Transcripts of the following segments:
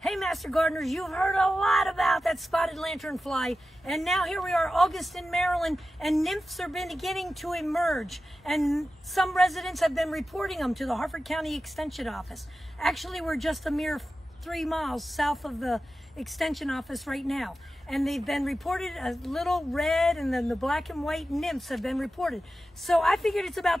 Hey, Master Gardeners, you've heard a lot about that spotted lanternfly, and now here we are, August in Maryland, and nymphs are beginning to emerge, and some residents have been reporting them to the Harford County Extension Office. Actually, we're just a mere three miles south of the Extension Office right now and they've been reported as little red and then the black and white nymphs have been reported. So I figured it's about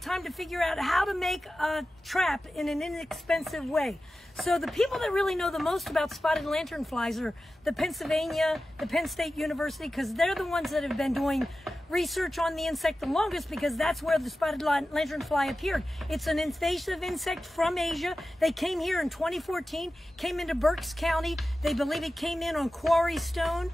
time to figure out how to make a trap in an inexpensive way. So the people that really know the most about spotted lanternflies are the Pennsylvania, the Penn State University, because they're the ones that have been doing research on the insect the longest because that's where the spotted lanternfly appeared. It's an invasive insect from Asia. They came here in 2014, came into Berks County. They believe it came in on quarry stone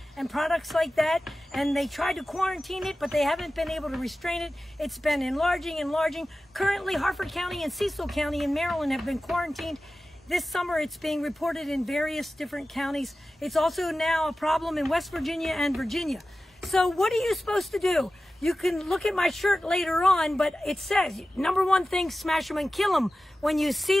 and products like that. And they tried to quarantine it, but they haven't been able to restrain it. It's been enlarging, enlarging. Currently, Harford County and Cecil County in Maryland have been quarantined. This summer, it's being reported in various different counties. It's also now a problem in West Virginia and Virginia. So what are you supposed to do? You can look at my shirt later on, but it says, number one thing, smash them and kill them when you see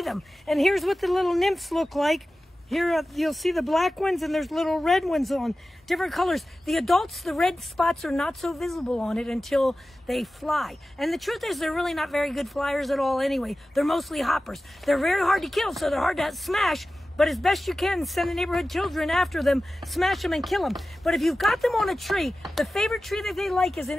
them. And here's what the little nymphs look like. Here uh, you'll see the black ones and there's little red ones on different colors. The adults, the red spots are not so visible on it until they fly. And the truth is they're really not very good flyers at all anyway. They're mostly hoppers. They're very hard to kill, so they're hard to smash, but as best you can, send the neighborhood children after them, smash them and kill them. But if you've got them on a tree, the favorite tree that they like is an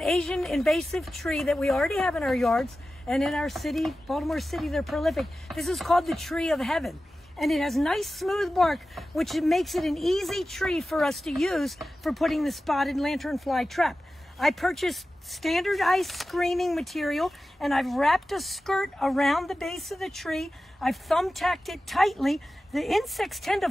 Asian invasive tree that we already have in our yards. And in our city, Baltimore City, they're prolific. This is called the tree of heaven. And it has nice smooth bark, which makes it an easy tree for us to use for putting the spotted lanternfly trap. I purchased standardized screening material and I've wrapped a skirt around the base of the tree. I've thumbtacked it tightly the insects tend to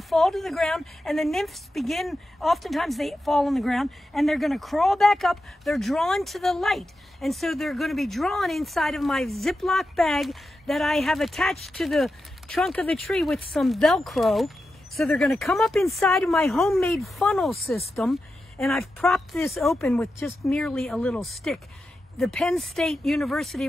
fall to the ground and the nymphs begin, oftentimes they fall on the ground and they're going to crawl back up. They're drawn to the light. And so they're going to be drawn inside of my Ziploc bag that I have attached to the trunk of the tree with some Velcro. So they're going to come up inside of my homemade funnel system and I've propped this open with just merely a little stick. The Penn State University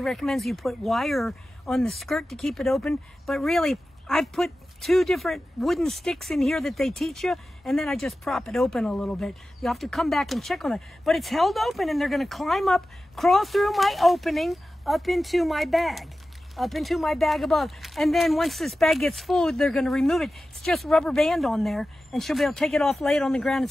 recommends you put wire on the skirt to keep it open, but really I've put two different wooden sticks in here that they teach you, and then I just prop it open a little bit. You have to come back and check on it. But it's held open, and they're going to climb up, crawl through my opening up into my bag, up into my bag above. And then once this bag gets full, they're going to remove it. It's just rubber band on there, and she'll be able to take it off, lay it on the ground, and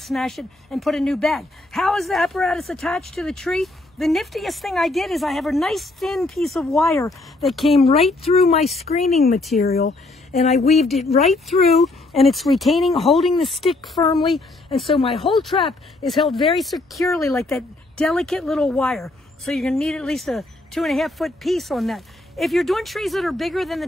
smash it, and put a new bag. How is the apparatus attached to the tree? The niftiest thing I did is I have a nice thin piece of wire that came right through my screening material and I weaved it right through and it's retaining, holding the stick firmly. And so my whole trap is held very securely like that delicate little wire. So you're gonna need at least a two and a half foot piece on that. If you're doing trees that are bigger than the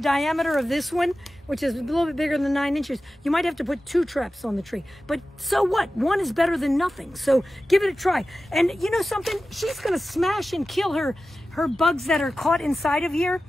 diameter of this one, which is a little bit bigger than nine inches, you might have to put two traps on the tree. But so what? One is better than nothing. So give it a try. And you know something? She's gonna smash and kill her, her bugs that are caught inside of here.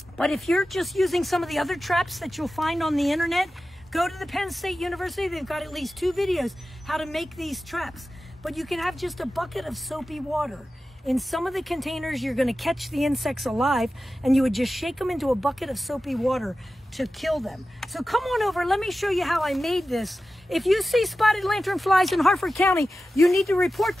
But if you're just using some of the other traps that you'll find on the internet, go to the Penn State University. They've got at least two videos how to make these traps. But you can have just a bucket of soapy water. In some of the containers, you're going to catch the insects alive, and you would just shake them into a bucket of soapy water to kill them. So come on over. Let me show you how I made this. If you see spotted lanternflies in Harford County, you need to report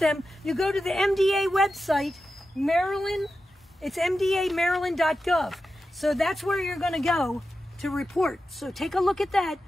them. You go to the MDA website, Maryland. It's mdamaryland.gov. So that's where you're going to go to report. So take a look at that.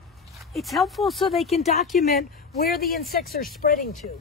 It's helpful so they can document where the insects are spreading to.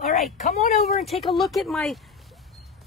All right, come on over and take a look at my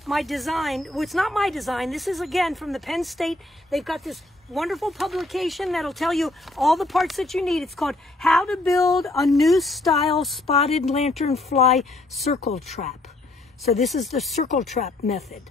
my design. Well, it's not my design. This is again from the Penn State. They've got this wonderful publication that'll tell you all the parts that you need. It's called How to Build a New Style Spotted Lanternfly Circle Trap. So this is the circle trap method.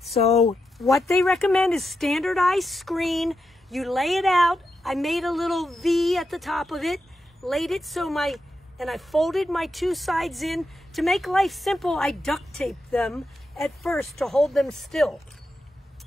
So what they recommend is standardized screen. You lay it out. I made a little V at the top of it, laid it so my, and I folded my two sides in. To make life simple, I duct taped them at first to hold them still.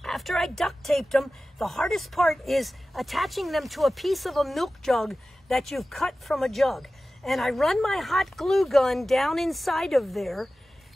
After I duct taped them, the hardest part is attaching them to a piece of a milk jug that you've cut from a jug. And I run my hot glue gun down inside of there,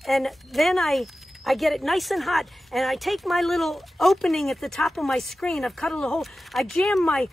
and then I I get it nice and hot, and I take my little opening at the top of my screen. I've cut a little hole. I jam my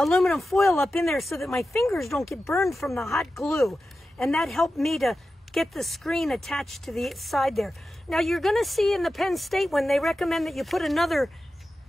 aluminum foil up in there so that my fingers don't get burned from the hot glue. And that helped me to get the screen attached to the side there. Now you're gonna see in the Penn State when they recommend that you put another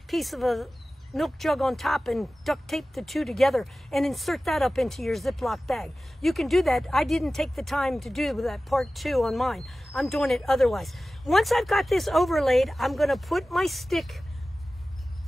piece of a milk jug on top and duct tape the two together and insert that up into your Ziploc bag. You can do that. I didn't take the time to do that part two on mine. I'm doing it otherwise. Once I've got this overlaid, I'm gonna put my stick,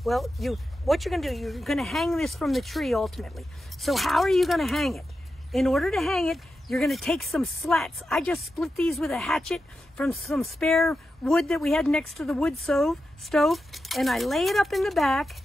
well, you, what you're gonna do, you're gonna hang this from the tree ultimately. So how are you gonna hang it? In order to hang it, you're gonna take some slats. I just split these with a hatchet from some spare wood that we had next to the wood stove, stove and I lay it up in the back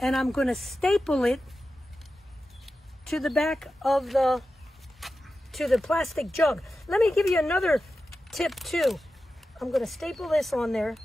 and I'm going to staple it to the back of the to the plastic jug. Let me give you another tip too. I'm going to staple this on there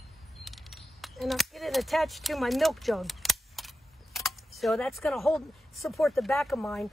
and I'll get it attached to my milk jug. So that's going to hold support the back of mine.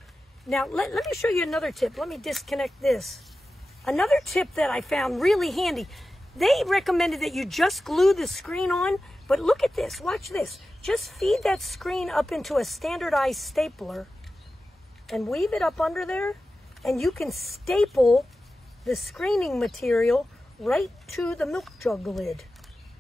Now let, let me show you another tip. Let me disconnect this. Another tip that I found really handy. They recommended that you just glue the screen on, but look at this. Watch this. Just feed that screen up into a standardized stapler and weave it up under there and you can staple the screening material right to the milk jug lid.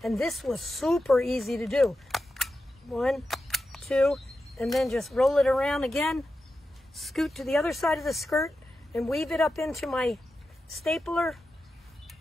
And this was super easy to do. One, two, and then just roll it around again, scoot to the other side of the skirt and weave it up into my stapler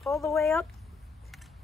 all the way up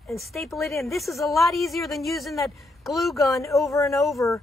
and staple it in. This is a lot easier than using that glue gun over and over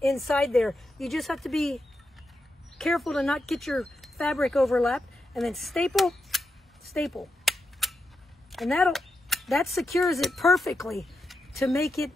inside there. You just have to be careful to not get your fabric overlapped and then staple, staple. And that'll, that secures it perfectly to make it,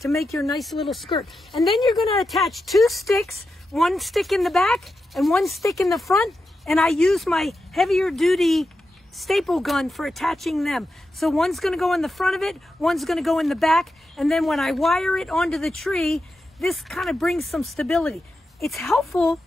to make your nice little skirt. And then you're gonna attach two sticks, one stick in the back and one stick in the front. And I use my heavier duty staple gun for attaching them. So one's gonna go in the front of it, one's gonna go in the back, and then when I wire it onto the tree, this kind of brings some stability. It's helpful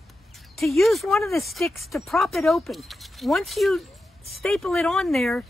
to use one of the sticks to prop it open. Once you staple it on there,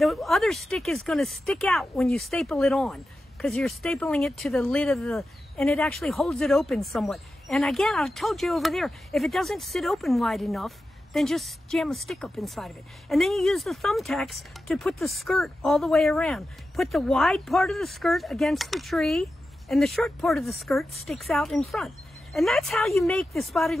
the other stick is gonna stick out when you staple it on because you're stapling it to the lid of the, and it actually holds it open somewhat. And again, I told you over there, if it doesn't sit open wide enough, then just jam a stick up inside of it. And then you use the thumbtacks to put the skirt all the way around. Put the wide part of the skirt against the tree and the short part of the skirt sticks out in front. And that's how you make the spotted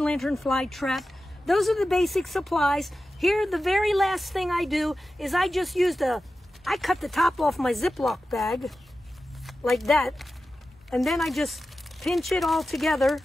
lanternfly trap. Those are the basic supplies. Here, the very last thing I do is I just used a, I cut the top off my Ziploc bag like that. And then I just pinch it all together.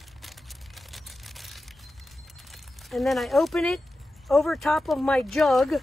And then I open it over top of my jug.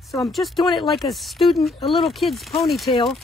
So I'm just doing it like a student, a little kid's ponytail.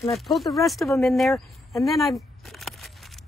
And I put the rest of them in there. And then I'm,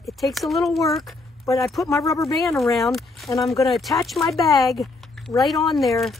it takes a little work, but I put my rubber band around and I'm gonna attach my bag right on there.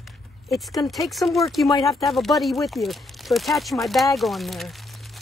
It's gonna take some work. You might have to have a buddy with you to attach my bag on there.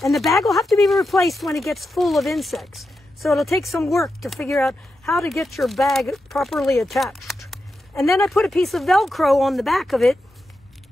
And the bag will have to be replaced when it gets full of insects. So it'll take some work to figure out how to get your bag properly attached. And then I put a piece of Velcro on the back of it.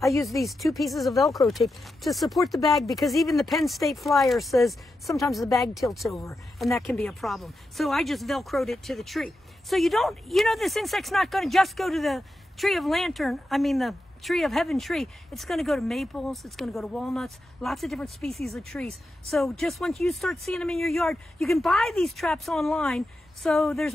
I use these two pieces of Velcro tape to support the bag because even the Penn State Flyer says sometimes the bag tilts over and that can be a problem. So I just Velcroed it to the tree. So you don't, you know, this insect's not going to just go to the tree of lantern, I mean the tree of heaven tree. It's going to go to maples, it's going to go to walnuts, lots of different species of trees. So just once you start seeing them in your yard, you can buy these traps online so there's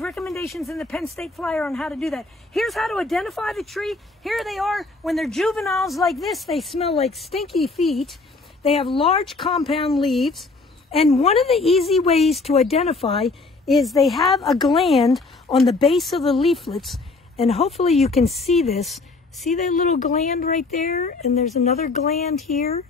recommendations in the Penn State Flyer on how to do that. Here's how to identify the tree. Here they are. When they're juveniles like this, they smell like stinky feet. They have large compound leaves. And one of the easy ways to identify is they have a gland on the base of the leaflets. And hopefully you can see this. See that little gland right there? And there's another gland here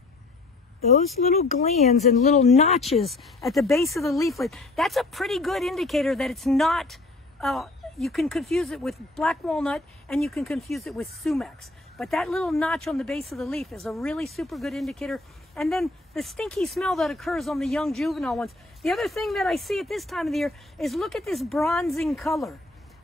those little glands and little notches at the base of the leaflet, that's a pretty good indicator that it's not, uh, you can confuse it with black walnut and you can confuse it with sumacs. But that little notch on the base of the leaf is a really super good indicator. And then the stinky smell that occurs on the young juvenile ones. The other thing that I see at this time of the year is look at this bronzing color.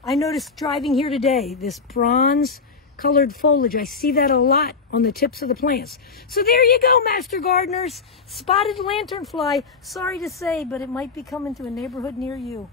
I noticed driving here today, this bronze colored foliage. I see that a lot on the tips of the plants. So there you go, Master Gardeners. Spotted lanternfly. Sorry to say, but it might be coming to a neighborhood near you.